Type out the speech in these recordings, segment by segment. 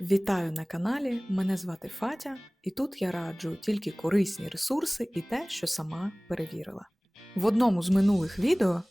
Вітаю на каналі, мене звати Фатя, і тут я раджу тільки корисні ресурси і те, що сама перевірила. В одному з минулих відео,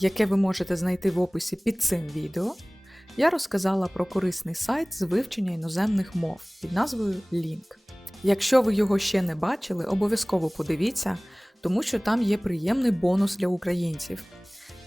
яке ви можете знайти в описі під цим відео, я розказала про корисний сайт з вивчення іноземних мов під назвою Link. Якщо ви його ще не бачили, обов'язково подивіться, тому що там є приємний бонус для українців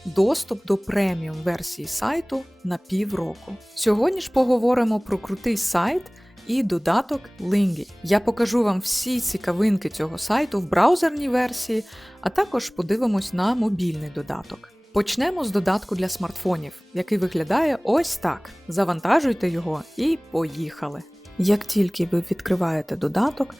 доступ до преміум версії сайту на півроку. Сьогодні ж поговоримо про крутий сайт і додаток Lingy. Я покажу вам всі цікавинки цього сайту в браузерній версії, а також подивимось на мобільний додаток. Почнемо з додатку для смартфонів, який виглядає ось так. Завантажуйте його і поїхали. Як тільки ви відкриваєте додаток,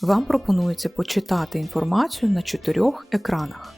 вам пропонується почитати інформацію на чотирьох екранах.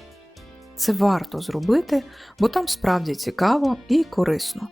Це варто зробити, бо там справді цікаво і корисно.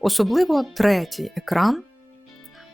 Особливо третій екран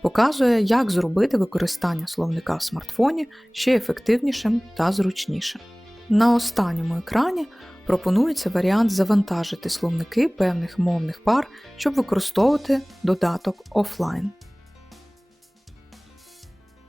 показує, як зробити використання словника в смартфоні ще ефективнішим та зручнішим. На останньому екрані пропонується варіант завантажити словники певних мовних пар, щоб використовувати додаток офлайн.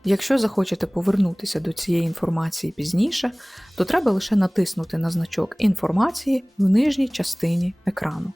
Якщо захочете повернутися до цієї інформації пізніше, то треба лише натиснути на значок інформації в нижній частині екрану.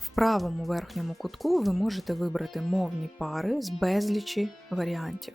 В правому верхньому кутку ви можете вибрати мовні пари з безлічі варіантів.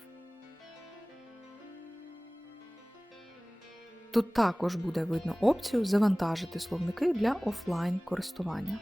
Тут також буде видно опцію Завантажити словники для офлайн користування.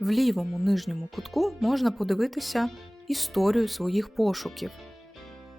В лівому нижньому кутку можна подивитися історію своїх пошуків.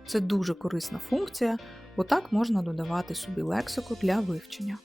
Це дуже корисна функція, бо так можна додавати собі лексику для вивчення.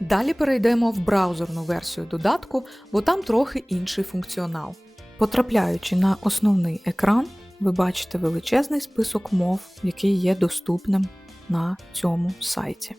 Далі перейдемо в браузерну версію додатку, бо там трохи інший функціонал. Потрапляючи на основний екран, ви бачите величезний список мов, який є доступним на цьому сайті.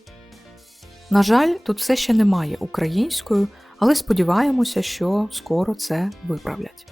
На жаль, тут все ще немає українською, але сподіваємося, що скоро це виправлять.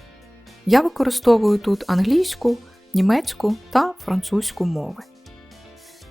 Я використовую тут англійську, німецьку та французьку мови.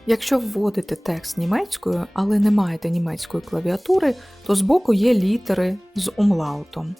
Якщо вводите текст німецькою, але не маєте німецької клавіатури, то збоку є літери з умлаутом,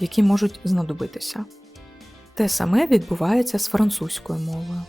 які можуть знадобитися. Те саме відбувається з французькою мовою.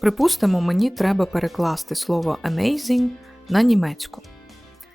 Припустимо, мені треба перекласти слово amazing на німецьку.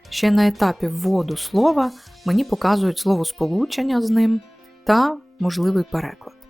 Ще на етапі вводу слова мені показують словосполучення з ним та можливий переклад.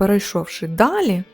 Перейшовши далі,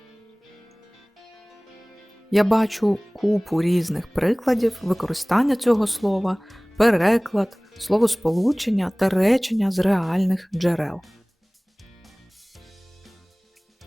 я бачу купу різних прикладів використання цього слова, переклад, словосполучення та речення з реальних джерел.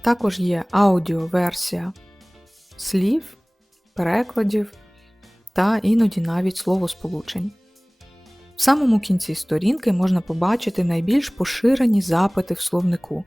Також є аудіоверсія слів, перекладів та іноді навіть словосполучень. В самому кінці сторінки можна побачити найбільш поширені запити в словнику.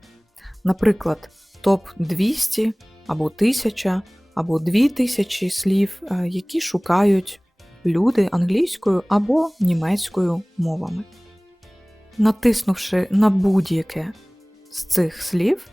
Наприклад, топ 200 або 1000 або 2000 слів, е, які шукають люди англійською або німецькою мовами. Натиснувши на будь-яке з цих слів,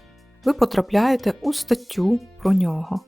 ви потрапляєте у статтю про нього.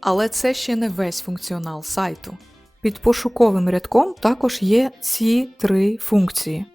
Але це ще не весь функціонал сайту. Під пошуковим рядком також є ці три функції: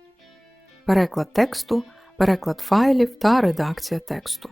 переклад тексту, переклад файлів та редакція тексту.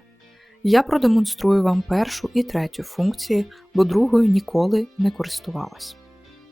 Я продемонструю вам першу і третю функції, бо другою ніколи не користувалась.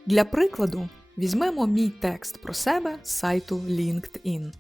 Для прикладу, візьмемо мій текст про себе з сайту LinkedIn.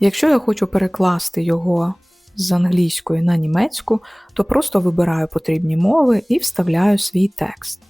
Якщо я хочу перекласти його з англійської на німецьку, то просто вибираю потрібні мови і вставляю свій текст.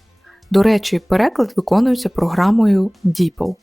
До речі, переклад виконується програмою DeepL.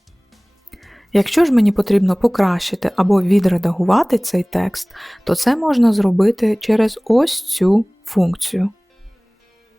Якщо ж мені потрібно покращити або відредагувати цей текст, то це можна зробити через ось цю функцію.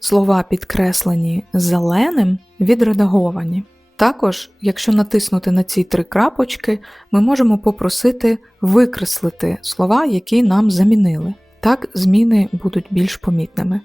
Слова підкреслені зеленим відредаговані. Також, якщо натиснути на ці три крапочки, ми можемо попросити викреслити слова, які нам замінили. Так зміни будуть більш помітними.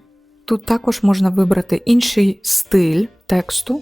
Тут також можна вибрати інший стиль тексту,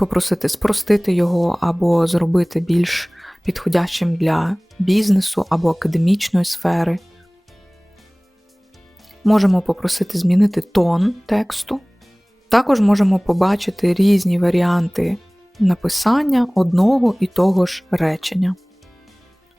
попросити спростити його або зробити більш підходящим для бізнесу або академічної сфери. Можемо попросити змінити тон тексту. Також можемо побачити різні варіанти написання одного і того ж речення.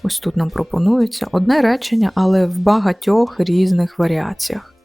Ось тут нам пропонується одне речення, але в багатьох різних варіаціях.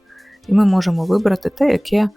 І ми можемо вибрати те, яке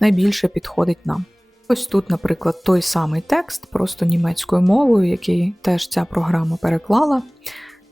найбільше підходить нам. Ось тут, наприклад, той самий текст, просто німецькою мовою, який теж ця програма переклала,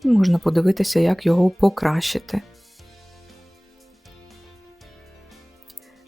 і можна подивитися, як його покращити.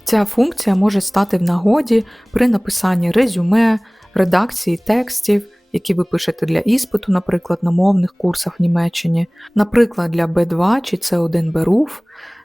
Ця функція може стати в нагоді при написанні резюме, редакції текстів, які ви пишете для іспиту, наприклад, на мовних курсах в Німеччині, наприклад, для B2 чи C1 Beruf, Е,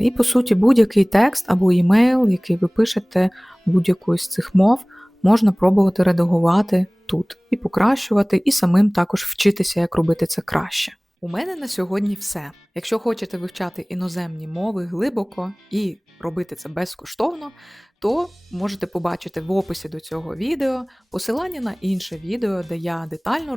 І, по суті, будь-який текст або імейл, який ви пишете будь-якою з цих мов, можна пробувати редагувати тут і покращувати, і самим також вчитися, як робити це краще. У мене на сьогодні все. Якщо хочете вивчати іноземні мови глибоко і робити це безкоштовно, то можете побачити в описі до цього відео посилання на інше відео, де я детально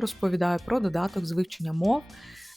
розповідаю про додаток з вивчення мов,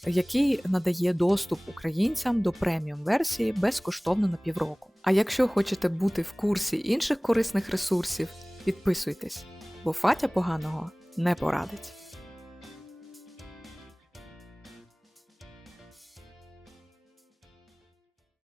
який надає доступ українцям до преміум версії безкоштовно на півроку. А якщо хочете бути в курсі інших корисних ресурсів, підписуйтесь, бо Фатя поганого не порадить.